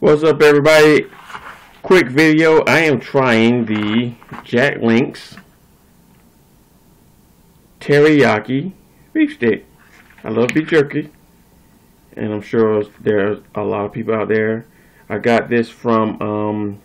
What's up everybody? Quick video. I am trying the Jack Links Teriyaki beef stick. I love beef jerky. And I'm sure there's a lot of people out there. I got this from um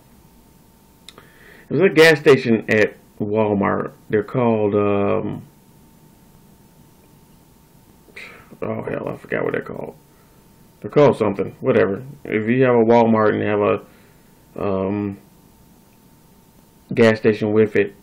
it was a gas station at Walmart. They're called um oh hell I forgot what they're called. They're called something. Whatever. If you have a Walmart and have a um, gas station with it,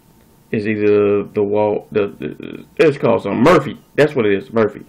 it's either the wall. The, the it's called something Murphy. That's what it is. Murphy.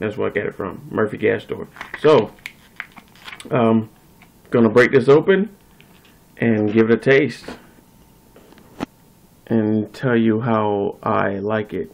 That's where I got it from. Murphy Gas Store. So, um, gonna break this open and give it a taste and tell you how I like it.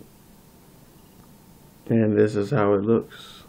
And this is how it looks.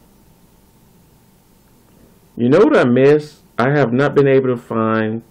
You know what I miss? I have not been able to find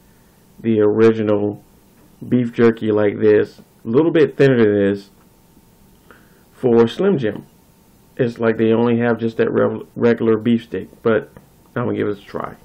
the original beef jerky like this, a little bit thinner than this, for Slim Jim. It's like they only have just that regular beef stick, but I'm going to give it a try.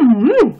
Mm -hmm.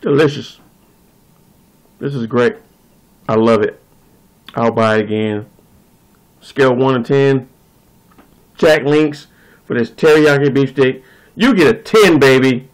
Delicious. This is great. I love it. I'll buy it again. Scale 1 to 10. Jack Links for this teriyaki beef stick. You get a 10, baby.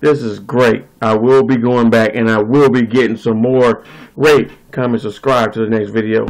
This is great. I will be going back and I will be getting some more. Rate, comment, subscribe to the next video.